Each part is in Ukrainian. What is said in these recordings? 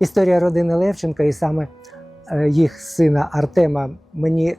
Історія родини Левченка і саме е, їх сина Артема мені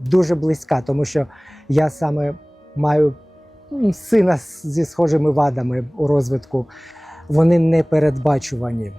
дуже близька, тому що я саме маю сина зі схожими вадами у розвитку. Вони непередбачувані.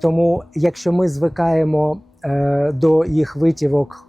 Тому, якщо ми звикаємо е, до їх витівок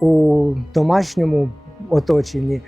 у домашньому оточенні,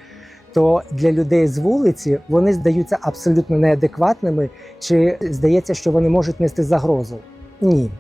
то для людей з вулиці вони здаються абсолютно неадекватними, чи здається, що вони можуть нести загрозу. Ні.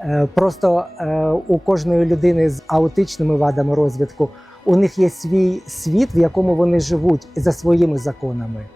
Е, Просто е, у кожної людини з аутичними вадами розвитку у них є свій світ, в якому вони живуть за своїми законами.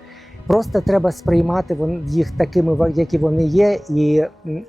Просто треба сприймати їх такими, які вони є, і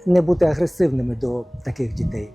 не бути агресивними до таких дітей.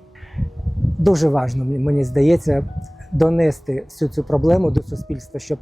Дуже важливо, мені здається, донести всю цю проблему до суспільства, щоб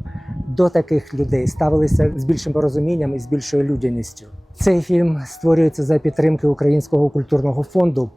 до таких людей ставилися з більшим порозумінням і з більшою людяністю. Цей фільм створюється за підтримки Українського культурного фонду,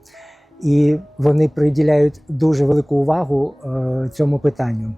і вони приділяють дуже велику увагу е, цьому питанню.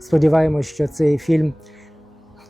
Сподіваємось, що цей фільм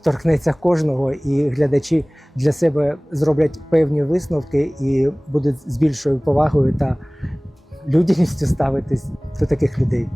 торкнеться кожного, і глядачі для себе зроблять певні висновки і будуть з більшою повагою та людяністю ставитись до таких людей.